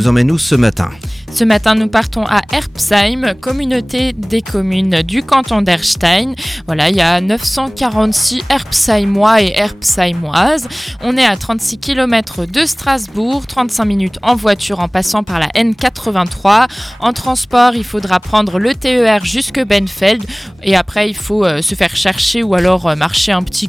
nous emmènes où ce matin? Ce matin, nous partons à Erbsheim, communauté des communes du canton d'Erstein. Voilà, il y a 946 Erbsheimois et Erbsheimoises. On est à 36 km de Strasbourg, 35 minutes en voiture en passant par la N83. En transport, il faudra prendre le TER jusque Benfeld et après, il faut euh, se faire chercher ou alors euh, marcher un petit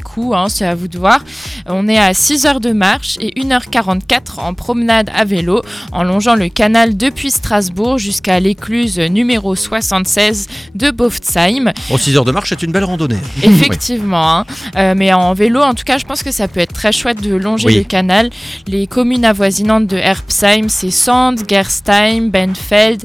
coup, hein, c'est à vous de voir. On est à 6 heures de marche et 1h44 en promenade à vélo en longeant le canal depuis Strasbourg jusqu'à l'écluse numéro 76 de Boftsheim. Bon, 6 heures de marche, c'est une belle randonnée. Effectivement, hein. Euh, mais en vélo, en tout cas, je pense que ça peut être très chouette de longer Oui. le canal. Les communes avoisinantes de Erbsheim, c'est Sand, Gerstheim, Benfeld,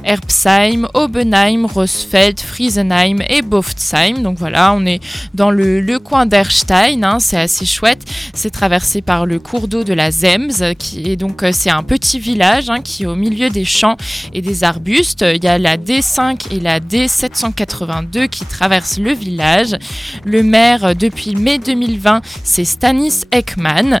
Erbsheim, Obenheim, Rosfeld, Friesenheim et Boftsheim. Donc voilà, on est dans le, le coin d'Erstein, hein, c'est assez chouette. C'est traversé par le cours d'eau de la Zems, qui est donc euh, c'est un petit village hein, qui est au milieu des champs et des arbustes. Il y a la D5 et la D782 qui traversent le village. Le maire euh, depuis mai 2020, c'est Stanis Ekman.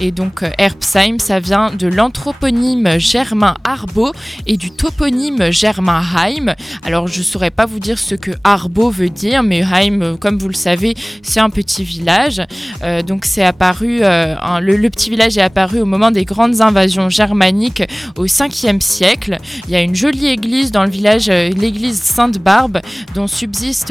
Et donc euh, Erbsheim, ça vient de l'anthroponyme germain Arbo et du toponyme germain Heim. Alors je saurais pas vous dire ce que Arbo veut dire, mais Heim, euh, comme vous le savez, c'est un petit village. Euh, donc c'est apparu, euh, le, le petit village est apparu au moment des grandes invasions germaniques au 5e siècle. Il y a une jolie église dans le village, euh, l'église Sainte-Barbe, dont subsiste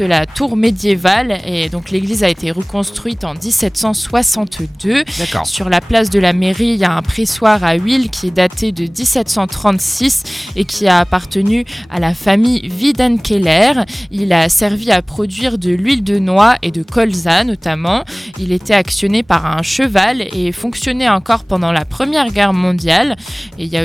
la tour médiévale. Et donc l'église a été reconstruite en 1762. D'accord. Sur la place de la mairie, il y a un pressoir à huile qui est daté de 1736 et qui a appartenu à la famille Wiedenkeller. Il a servi à produire de l'huile de noix et de colza notamment. Il était actionné par un cheval et fonctionnait encore pendant la Première Guerre mondiale. Et il y a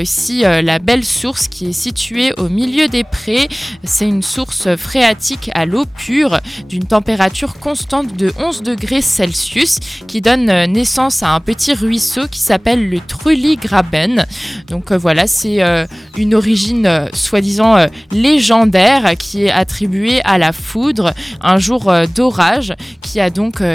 aussi euh, la belle source qui est située au milieu des prés. C'est une source phréatique à l'eau pure d'une température constante de 11 degrés Celsius qui donne euh, naissance à un petit ruisseau qui s'appelle le Trulli-Graben. Donc euh, voilà, c'est euh, une origine euh, soi-disant euh, légendaire qui est attribuée à la foudre, un jour euh, d'orage, qui a donc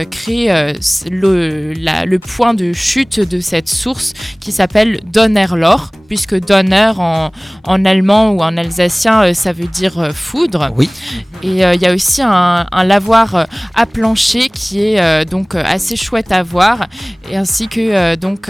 créé le, la- le point de chute de cette source qui s'appelle Donnerloch, puisque Donner en, en allemand ou en alsacien, ça veut dire foudre. Oui. Et euh, il y a aussi un, un lavoir à plancher qui est euh, donc assez chouette à voir, ainsi que euh, donc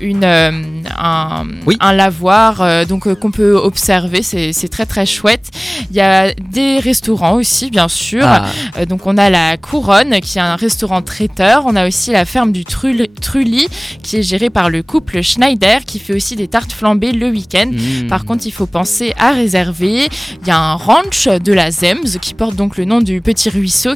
une, un, Oui. un lavoir donc qu'on peut observer. C'est très très chouette. Il y a des restaurants aussi, bien sûr. Ah, Euh, donc on a la Couronne qui est un restaurant traiteur. On a aussi la ferme du Trul- Trulli qui est gérée par le couple Schneider qui fait aussi des tartes flambées le week-end. hmm. Par contre, il faut penser à réserver. Il y a un ranch de la Zems qui porte donc le nom du petit ruisseau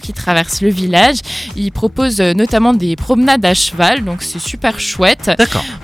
qui traverse le village. Il propose euh, notamment des promenades à cheval, donc c'est super chouette.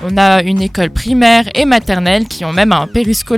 On a une école primaire et maternelle qui ont même un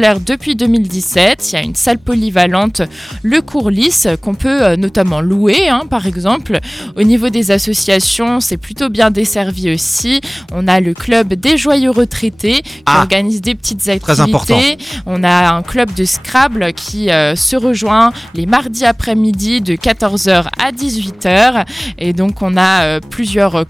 depuis 2017. Il y a une salle polyvalente, le cours lisse, qu'on peut euh, notamment louer, hein, par exemple. Au niveau des associations, c'est plutôt bien desservi aussi. On a le club des joyeux retraités qui Ah. organise des petites activités. Très important. On a un club de Scrabble qui euh, se rejoint les mardis après-midi de 14h à 18h. Et donc, on a euh, plusieurs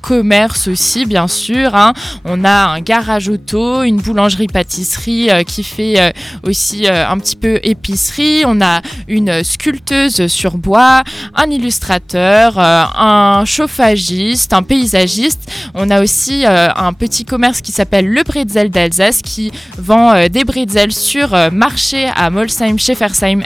commerces aussi, bien sûr. hein. On a un garage auto, une boulangerie-pâtisserie euh, qui fait aussi euh, un petit peu épicerie. On a une sculpteuse sur bois, un illustrateur, euh, un chauffagiste, un paysagiste. On a aussi euh, un petit commerce qui s'appelle le Bretzel d'Alsace qui vend euh, des bretzels sur euh, marché à Molsheim, Scheffersheim,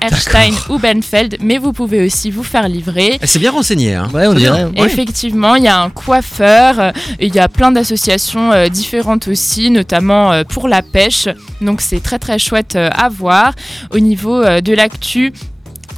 Erstein ou Benfeld, mais vous pouvez aussi vous faire livrer. Eh, C'est bien renseigné. Hein. Ouais, on dirait. Ouais. Effectivement, il y a un coiffeur, il y a plein d'associations différentes aussi, notamment pour la pêche. Donc c'est très très chouette euh, à voir. Au niveau euh, de l'actu,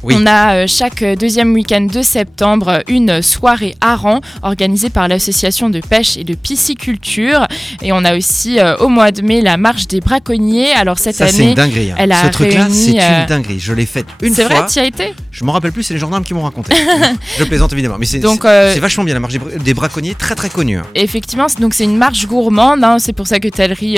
Oui. On a euh, chaque euh, deuxième week-end de septembre une soirée hareng organisée par l'association de pêche et de pisciculture. Et on a aussi euh, au mois de mai la marche des braconniers. Alors cette Ça, c'est année, une dinguerie. hein. elle a Ce truc-là, réuni, c'est une dinguerie. Je l'ai faite une c'est fois. vrai, tu as été Je m'en rappelle plus, c'est les gendarmes qui m'ont raconté. je plaisante évidemment, mais c'est Donc, c'est- euh, c'est vachement bien la marche des, bra- des braconniers, très très connue. hein. Effectivement, c'est- donc c'est une marche gourmande. hein. C'est pour ça que Tellery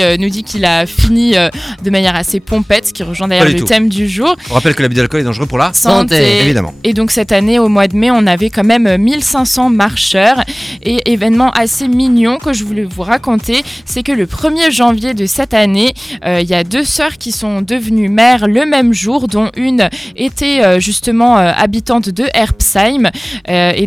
euh, nous dit qu'il a fini de manière assez pompette, ce qui rejoint d'ailleurs le tout. thème du jour. On rappelle que l'abus d'alcool est dangereux pour la Santé, santé. Évidemment. Et donc cette année, au mois de mai, on avait quand même 1500 marcheurs. Et événement assez mignon que je voulais vous raconter, c'est que le 1er janvier de cette année, euh, il y a deux sœurs qui sont devenues mères le même jour, dont une était euh, justement euh, habitante de Herbsheim. Euh, et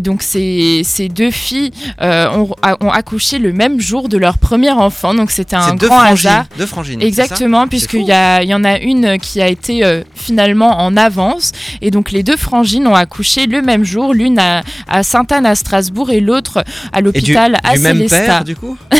donc ces, ces deux filles euh, ont, a- ont accouché le même jour de leur premier enfant. Donc c'était un grand frangines. hasard. Deux frangines. Exactement, puisqu'il y, y en a une qui a été euh, finalement en avance. Et donc les deux frangines ont accouché le même jour, l'une à, à Sainte-Anne à Strasbourg et l'autre à l'hôpital à du même père, du coup?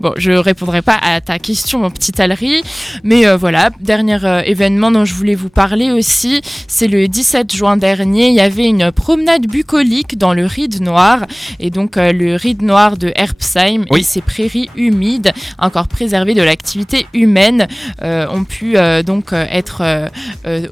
Bon, je répondrai pas à ta question, mon petit Alri, mais euh, voilà, dernier euh, événement dont je voulais vous parler aussi, c'est le 17 juin dernier, il y avait une promenade bucolique dans le Ride Noir, et donc euh, le Ride Noir de Herbsheim Oui. et ses prairies humides, encore préservées de l'activité humaine, ont pu donc être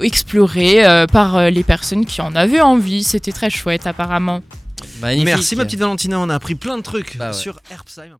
explorées euh, par euh, les personnes qui en avaient envie. C'était très chouette apparemment. Magnifique. Merci ma petite Valentina, on a appris plein de trucs Bah ouais. sur Herbsheim.